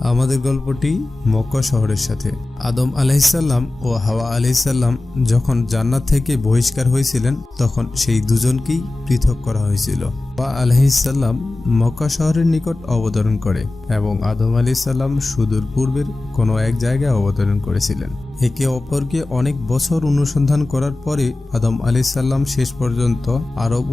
আমাদের গল্পটি মক্কা শহরের সাথে। আদম আলাইসাল্লাম ও হাওয়া আলাইসাল্লাম যখন জান্নাত থেকে বহিষ্কার হয়েছিলেন, তখন সেই দুজনকেই পৃথক করা হয়েছিল। হাওয়া আলাইসাল্লাম মক্কা শহরের নিকট অবতরণ করে এবং আদম আলাইসাল্লাম সুদূর পূর্বের কোনো এক জায়গায় অবতরণ করেছিলেন। একে অপরকে অনেক বছর অনুসন্ধান করার পরে আদম আলাইসাল্লাম শেষ পর্যন্ত আরব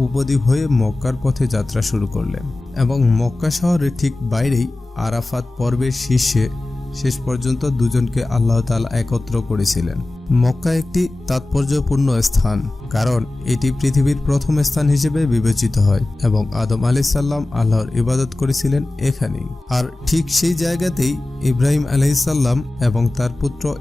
উপদ্বীপ হয়ে মক্কার পথে যাত্রা শুরু করলেন এবং মক্কা শহরের ঠিক বাইরেই আরাফাত পর্বের শীর্ষে শেষ পর্যন্ত দুজনকে আল্লাহ তালা একত্র করেছিলেন। মক্কা একটি তাৎপর্যপূর্ণ স্থান, কারণ এটি পৃথিবীর প্রথম স্থান হিসেবে বিবেচিত হয় এবং আদম আলাইসাল্লাম আল্লাহর ইবাদত করেছিলেন এখানেই। আর ঠিক সেই জায়গাতেই ইব্রাহিম আলহিসাল্লাম এবং তার পুত্র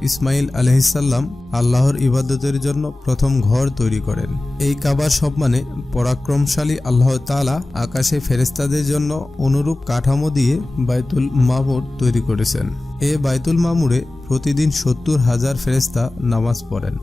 ইসমাইল আলহিসাল্লাম আল্লাহর ইবাদতের জন্য প্রথম ঘর তৈরি করেন। এই কাবার সম্মানে পরাক্রমশালী আল্লাহ তালা আকাশে ফেরেস্তাদের জন্য অনুরূপ কাঠামো দিয়ে বাইতুল মামুর তৈরি করেছেন। এ বাইতুল মামুরে প্রতিদিন সত্তর হাজার ফেরেস্তা নামাজ পড়েন।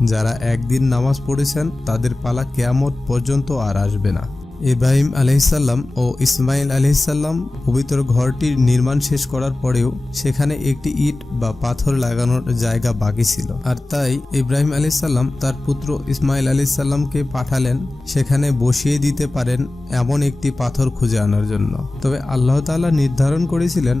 যারা একদিন নামাজ পড়েছেন, তাদের পালা কেয়ামত পর্যন্ত আর আসবে না। ইব্রাহিম আলহিসাল্লাম ও ইসমাইল আলহিসাল্লাম পবিত্র ঘরটির নির্মাণ শেষ করার পরেও সেখানে একটি ইট বা পাথর লাগানোর জায়গা বাকি ছিল। আর তাই ইব্রাহিম আলহিসাল্লাম তার পুত্র ইসমাইল আলহিসাল্লামকে পাঠালেন, সেখানে বসিয়ে দিতে পারেন এমন একটি পাথর খুঁজে আনার জন্য। তবে আল্লাহ তাআলা নির্ধারণ করেছিলেন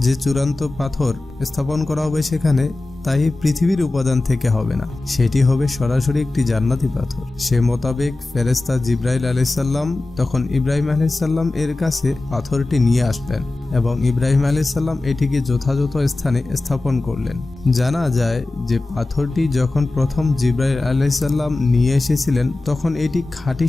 যে চূড়ান্ত পাথর স্থাপন করা হবে সেখানে তাই পৃথিবীর উপাদান থেকে হবে না। সেটি হবে সরাসরি একটি জান্নাতি পাথর। সে মোতাবেক ফেরেস্তা জিব্রাইল আলাইসাল্লাম তখন ইব্রাহিম আলাইসাল্লাম এর কাছে পাথরটি নিয়ে আসলেন এবং ইব্রাহিম আলাইসাল্লাম এটিকে যথাযথ স্থানে স্থাপন করলেন। জানা যায় যে পাথরটি যখন প্রথম জিব্রাইল আলাইসাল্লাম নিয়ে এসেছিলেন, তখন এটি খাঁটি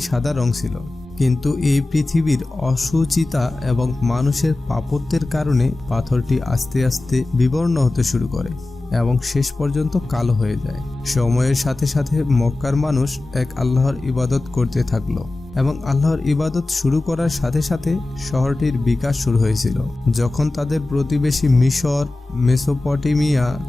সাদা রং ছিল। কিন্তু এই পৃথিবীর অসুচিতা এবং মানুষের পাপত্যের কারণে পাথরটি আস্তে আস্তে বিবর্ণ হতে শুরু করে। এবং শেষ পর্যন্ত কালো হয়ে যায়। সময়ের সাথে সাথে মক্কার মানুষ এক আল্লাহর ইবাদত করতে থাকল। এবং আল্লাহর ইবাদত শুরু করার সাথে সাথে শহরটির বিকাশ শুরু হয়েছিল। যখন তাদের প্রতিবেশী মিশর, মেসোপটেমিয়া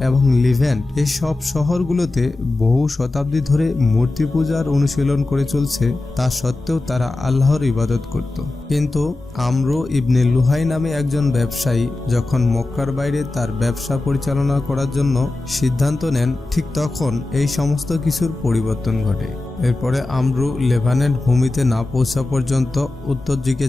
এবং লিভেন্ট এই সব শহরগুলোতে বহু শতাব্দী ধরে মূর্তি পূজার অনুশীলন করে চলছে, তা সত্ত্বেও তারা আল্লাহর ইবাদত করত। কিন্তু আমরো ইবনে লুহাই নামে একজন ব্যবসায়ী যখন মক্কার বাইরে তার ব্যবসা পরিচালনা করার জন্য সিদ্ধান্ত নেন, ঠিক তখন এই সমস্ত কিছুর পরিবর্তন ঘটে। এরপরে আমরু লেভানের ভূমিতে না পৌঁছা পর্যন্ত উত্তর দিকে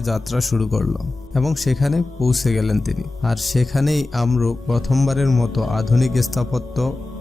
যাত্রা শুরু করল এবং সেখানে পৌঁছে গেলেন তিনি। আর সেখানেই আমরু প্রথমবারের মতো আধুনিক স্থাপত্য,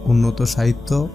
উন্নত সাহিত্য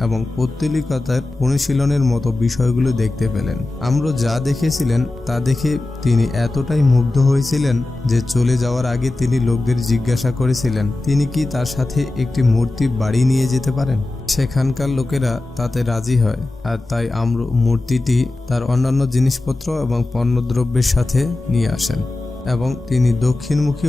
এবং পৌত্তলিকতার অনুশীলনের মতো বিষয়গুলো দেখতে পেলেন। আমরা যা দেখেছিলেন তা দেখে তিনি এতটাই মুগ্ধ হয়েছিলেন যে চলে যাওয়ার আগে তিনি লোকদের জিজ্ঞাসা করেছিলেন, তিনি কি তার সাথে একটি মূর্তি বাড়ি নিয়ে যেতে পারেন? সেখানকার লোকেরা তাতে রাজি হয়। আর তাই আম্র মূর্তিটি তার অন্যান্য জিনিসপত্র এবং পণ্যদ্রব্যের সাথে নিয়ে আসেন। এবং তিনি দক্ষিণমুখী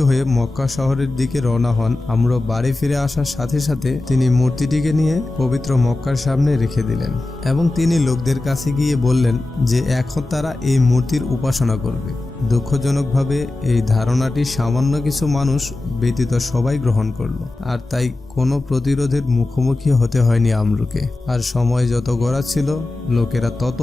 হয়ে মক্কা শহরের দিকে রওনা হন। আমরা বাড়ি ফিরে আসার সাথে সাথে তিনি মূর্তিটিকে নিয়ে পবিত্র মক্কার সামনে রেখে দিলেন এবং তিনি লোকদের কাছে গিয়ে বললেন যে, এখন তারা এই মূর্তির উপাসনা করবে। দুঃখজনকভাবে এই ধারণাটি সামান্য কিছু মানুষ ব্যতীত সবাই গ্রহণ করল। আর তাই কোনো প্রতিরোধের মুখোমুখি হতে হয়নি আমরুকে। আর সময় যত গড়াচ্ছিল, লোকেরা তত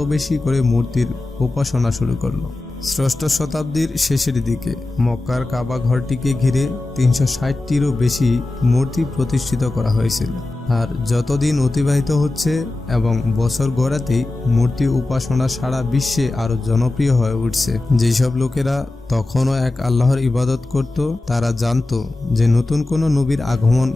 বেশি করে মূর্তির উপাসনা শুরু করল। ষষ্ঠ শতাব্দীর শেষের দিকে মক্কার কাবা ঘরটিকে ঘিরে তিনশো ষাটটিরও বেশি মূর্তি প্রতিষ্ঠিত করা হয়েছিল। আর যতদিন অতিবাহিত হচ্ছে এবং বছর গড়াতেই মূর্তি উপাসনা সারা বিশ্বে আরও জনপ্রিয় হয়ে উঠছে। যেসব লোকেরা তখনও এক আল্লাহর ইবাদত করত, তারা জানতো যে নতুন কোনো নবীর আগমন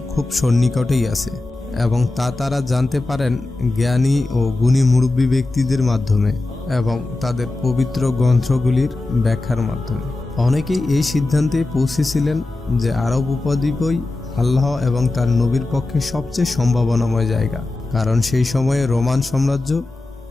খুব সন্নিকটেই আছে এবং তা তারা জানতে পারেন জ্ঞানী ও গুণী মুরব্বী ব্যক্তিদের মাধ্যমে। এবং তাদের পবিত্র গ্রন্থগুলির ব্যাখ্যার মাধ্যমে। অনেকেই এই সিদ্ধান্তে পৌঁছেছিলেন যে আরব উপদ্বীপই আল্লাহ এবং তার নবীর পক্ষে সবচেয়ে সম্ভাবনাময় জায়গা, কারণ সেই সময়ে রোমান সাম্রাজ্য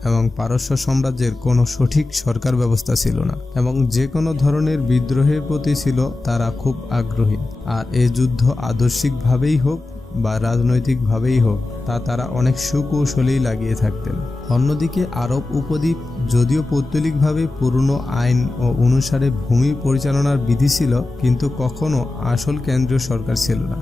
এবং পারস্য সাম্রাজ্যের কোনো সঠিক সরকার ব্যবস্থা ছিল না এবং যে কোনো ধরনের বিদ্রোহের প্রতি ছিল তারা খুব আগ্রহী। আর এ যুদ্ধ আদর্শিকভাবেই হোক বা রাজনৈতিকভাবেই হোক, তা তারা অনেক সুকৌশলেই লাগিয়ে থাকতেন। অন্যদিকে আরব উপদ্বীপ যদিও পৌত্তলিকভাবে পুরনো আইন ও অনুসারে ভূমি পরিচালনার বিধি ছিল, কিন্তু কখনো আসল কেন্দ্রীয় সরকার ছিল না।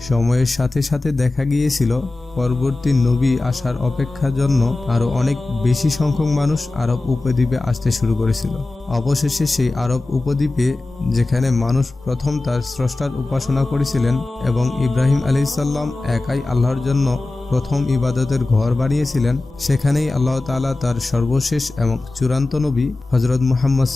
সময়ের সাথে সাথে দেখা গিয়েছিল, পরবর্তী নবী আসার অপেক্ষার জন্য আরও অনেক বেশি সংখ্যক মানুষ আরব উপদ্বীপে আসতে শুরু করেছিল। অবশেষে সেই আরব উপদ্বীপে, যেখানে মানুষ প্রথম তার স্রষ্টার উপাসনা করেছিলেন এবং ইব্রাহিম আলাইসাল্লাম একাই আল্লাহর জন্য প্রথম ইবাদতের ঘর বানিয়েছিলেন, সেখানেই আল্লাহ তালা তার সর্বশেষ এবং চূড়ান্ত নবী হজরত মুহাম্মদ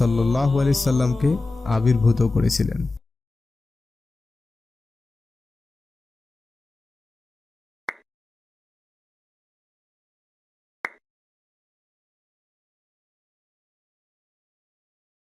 সাল্লাহ আলি সাল্লামকে আবির্ভূত করেছিলেন।